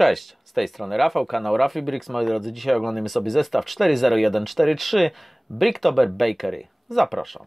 Cześć, z tej strony Rafał, kanał Rafi Bricks. Moi drodzy, dzisiaj oglądamy sobie zestaw 40143 Bricktober Bakery. Zapraszam.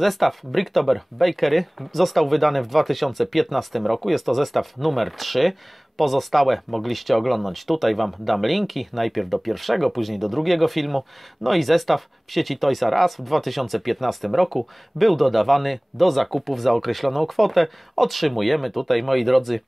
Zestaw Bricktober Bakery został wydany w 2015 roku. Jest to zestaw numer 3. Pozostałe mogliście oglądać tutaj. Wam dam linki. Najpierw do pierwszego, później do drugiego filmu. No i zestaw w sieci Toys R Us w 2015 roku był dodawany do zakupów za określoną kwotę. Otrzymujemy tutaj, moi drodzy,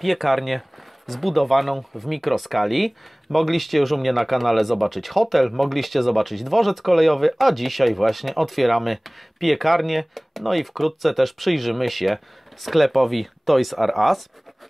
piekarnię zbudowaną w mikroskali. Mogliście już u mnie na kanale zobaczyć hotel, mogliście zobaczyć dworzec kolejowy, a dzisiaj właśnie otwieramy piekarnię. No i wkrótce też przyjrzymy się sklepowi Toys R Us.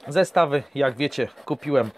Zestawy, jak wiecie, kupiłem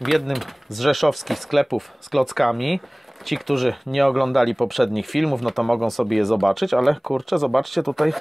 w jednym z rzeszowskich sklepów z klockami. Ci, którzy nie oglądali poprzednich filmów, no to mogą sobie je zobaczyć, ale kurczę, zobaczcie tutaj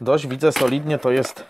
dość widzę solidnie to jest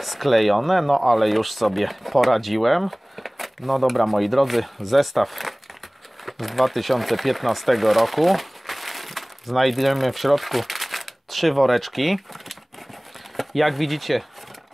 sklejone, no ale już sobie poradziłem. No dobra, moi drodzy, zestaw z 2015 roku. Znajdziemy w środku trzy woreczki. Jak widzicie,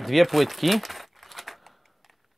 dwie płytki,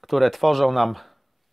które tworzą nam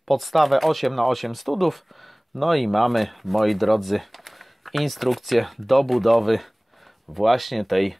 podstawę 8 na 8 studów. No i mamy, moi drodzy, instrukcję do budowy właśnie tej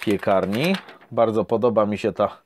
piekarni. Bardzo podoba mi się ta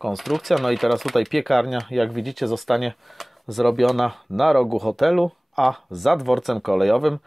konstrukcja. No i teraz tutaj piekarnia, jak widzicie, zostanie zrobiona na rogu hotelu, a za dworcem kolejowym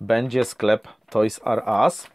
będzie sklep Toys R Us.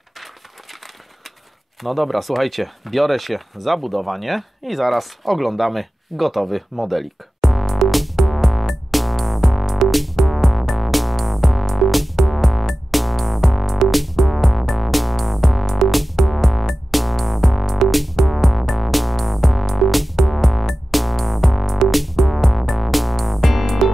No dobra, słuchajcie, biorę się za budowanie i zaraz oglądamy gotowy modelik.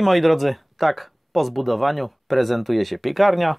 I moi drodzy, tak po zbudowaniu prezentuje się piekarnia.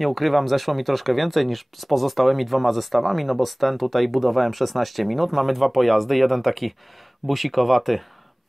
Nie ukrywam, zeszło mi troszkę więcej niż z pozostałymi dwoma zestawami, no bo ten tutaj budowałem 16 minut. Mamy dwa pojazdy, jeden taki busikowaty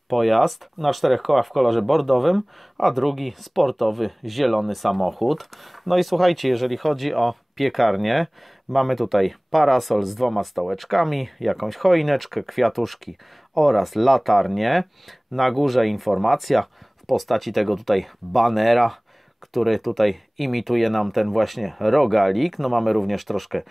pojazd na czterech kołach w kolorze bordowym, a drugi sportowy, zielony samochód. No i słuchajcie, jeżeli chodzi o piekarnię, mamy tutaj parasol z dwoma stołeczkami, jakąś choineczkę, kwiatuszki oraz latarnię. Na górze informacja w postaci tego tutaj banera, który tutaj imituje nam ten właśnie rogalik. No mamy również troszkę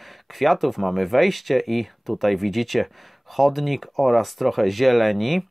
kwiatów, mamy wejście i tutaj widzicie chodnik oraz trochę zieleni.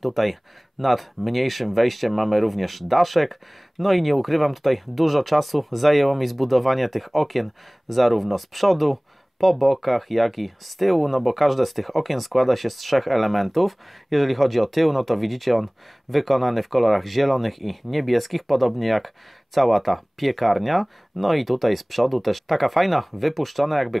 Tutaj nad mniejszym wejściem mamy również daszek. No i nie ukrywam, tutaj dużo czasu zajęło mi zbudowanie tych okien zarówno z przodu, po bokach, jak i z tyłu, no bo każde z tych okien składa się z trzech elementów. Jeżeli chodzi o tył, no to widzicie on wykonany w kolorach zielonych i niebieskich, podobnie jak cała ta piekarnia. No i tutaj z przodu też taka fajna, wypuszczona jakby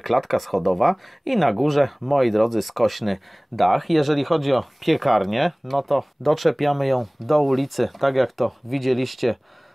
klatka schodowa i na górze, moi drodzy, skośny dach. Jeżeli chodzi o piekarnię, no to doczepiamy ją do ulicy, tak jak to widzieliście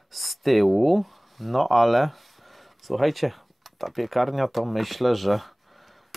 z tyłu. No ale słuchajcie, ta piekarnia to myślę, że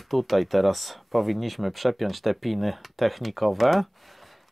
tutaj teraz powinniśmy przepiąć te piny technikowe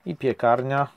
i piekarnia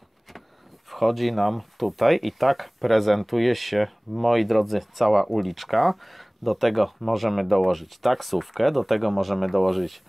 wchodzi nam tutaj i tak prezentuje się, moi drodzy, cała uliczka. Do tego możemy dołożyć taksówkę, do tego możemy dołożyć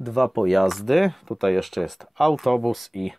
dwa pojazdy. Tutaj jeszcze jest autobus i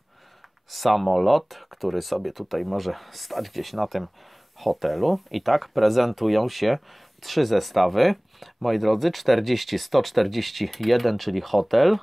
samolot, który sobie tutaj może stać gdzieś na tym hotelu. I tak prezentują się trzy zestawy. Moi drodzy, 40-141, czyli hotel,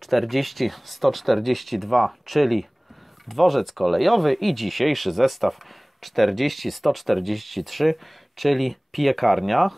40-142, czyli dworzec kolejowy i dzisiejszy zestaw 40-143, czyli piekarnia.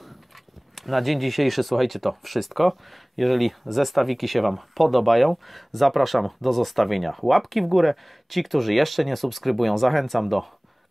Na dzień dzisiejszy, słuchajcie, to wszystko. Jeżeli zestawiki się Wam podobają, zapraszam do zostawienia łapki w górę. Ci, którzy jeszcze nie subskrybują, zachęcam do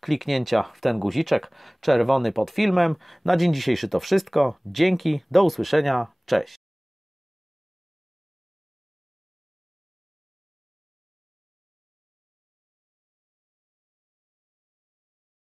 kliknięcia w ten guziczek czerwony pod filmem. Na dzień dzisiejszy to wszystko. Dzięki, do usłyszenia, cześć.